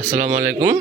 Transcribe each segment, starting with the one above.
আসসালামু আলাইকুম।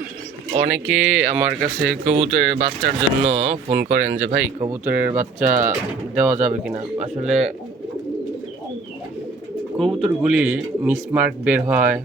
অনেকে আমার কাছে কবুতরের বাচ্চার জন্য ফোন করেন যে, ভাই, কবুতরের বাচ্চা দেওয়া যাবে কিনা? আসলে কবুতরগুলি মিসমার্ক বের হয়।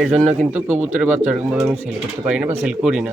এর জন্য কিন্তু কবুতরের বাচ্চা এরকমভাবে আমি সেল করতে পারি না বা সেল করি না।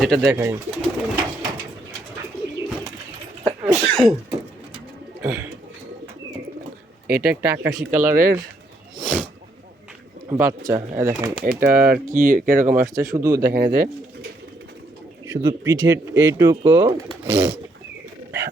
যেটা দেখাই। এটা একটা আকাশি কালারের বাচ্চা দেখেন, এটার কি, কীরকম আসছে? শুধু দেখেন যে, শুধু পিঠের এইটুকু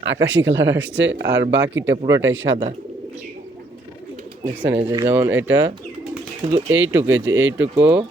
আকাশি কালার আসছে, আর বাকিটা পুরোটাই সাদা। দেখছেন এই যে, যেমন এটা, শুধু এইটুকু যে এইটুকু,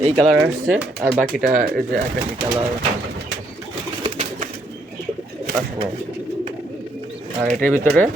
এই- কালার আসছে, আর বাকিটা এই যে আকাশি কালার। আসে আর এটার ভিতরে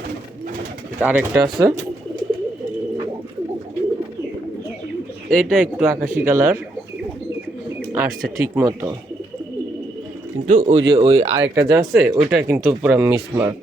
আরেকটা আছে। এইটা একটু আকাশি কালার। আসছে ঠিক মতো। কিন্তু ওই যে ওই আরেকটা যা আছে, ওইটা কিন্তু পুরো মিসমার্ক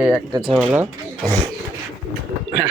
এই একটা ঝামেলা।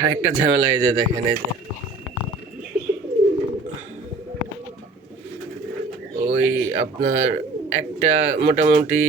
আরেকটা ঝামেলা এই যে দেখেন, এই যে। ওই আপনার একটা মোটামুটি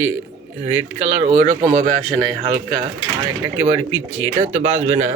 রেড কালার ওই রকম ভাবে আসে নাই, হালকা। আর একটা একেবারে পিচ্ছি এটা তো বাঁচবে না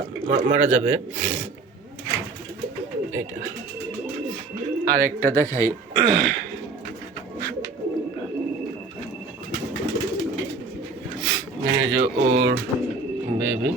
মারা যাবে। এটা আর একটা দেখাই। যে ওর বেবি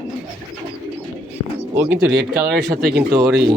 ও কিন্তু রেড কালারের সাথে কিন্তু ওরই,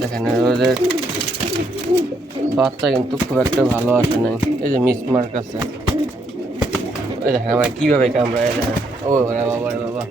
দেখেন, ওদের বাচ্চা কিন্তু খুব একটা ভালো আসে নাই। এই যে মিস মার্ক আছে। দেখেন আমার কীভাবে কামড়ায় দেখেন। ও বাবা বাবা রে বাবা।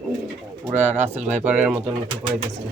পুরা রাসেল ভাইপারের মতন ঠুকরাইতেছে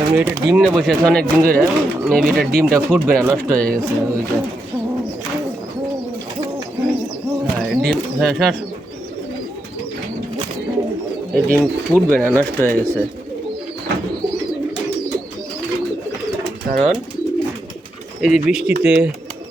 এমনি এটা ডিম নিয়ে বসে আছে অনেক দিন ধরে। মেবি এটা ডিমটা ফুটবে না, নষ্ট হয়ে গেছে ওইটা। হ্যাঁ ডিম হ্যাঁ স্যার এই ডিম ফুটবে না, নষ্ট হয়ে গেছে। কারণ এই যে বৃষ্টিতে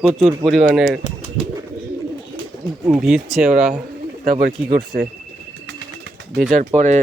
প্রচুর পরিমাণে ভিজছে ওরা, তারপর কি করছে? ভেজার পরে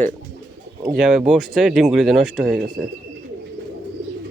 যেভাবে বসছে ডিমগুলিতে নষ্ট হয়ে গেছে।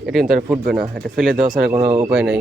এটা কিন্তু আর ফুটবে না, এটা ফেলে দেওয়া ছাড়া কোনো উপায় নাই।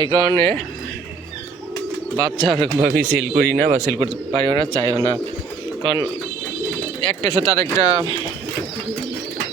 এই কারণে বাচ্চা ওরকমভাবে সেল করি না বা সেল করতে পারিও না, চাইও না। কারণ একটা সাথে আরেকটা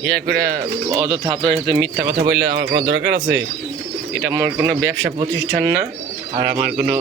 ইয়া করে অযথা আপনার সাথে মিথ্যা কথা বললে আমার কোনো দরকার আছে? এটা আমার কোনো ব্যবসা প্রতিষ্ঠান না। আর আমার কোনো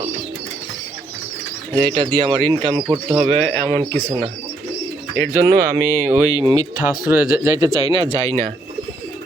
এটা দিয়ে আমার ইনকাম করতে হবে এমন কিছু না। এর জন্য আমি ওই মিথ্যা আশ্রয়ে যাইতে চাই না, যাই না।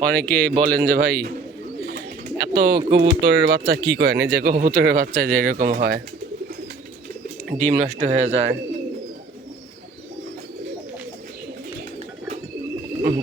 অনেকে বলেন যে, ভাই, এত কবুতরের বাচ্চা কি করেন? যে কবুতরের বাচ্চা যে এরকম হয়, ডিম নষ্ট হয়ে যায়।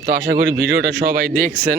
তো আশা করি ভিডিওটা সবাই দেখছেন,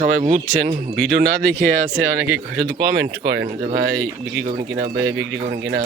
সবাই বুঝছেন। ভিডিও না দেখে আছে অনেকে শুধু কমেন্ট করেন যে, ভাই, বিক্রি করবেন কিনা ভাই বিক্রি করবেন কিনা?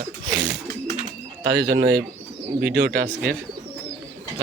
তাদের জন্য এই ভিডিওটা আজকের।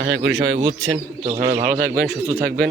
আশা করি সবাই বুঝছেন। তো সবাই ভালো থাকবেন, সুস্থ থাকবেন।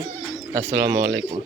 আসসালামু আলাইকুম।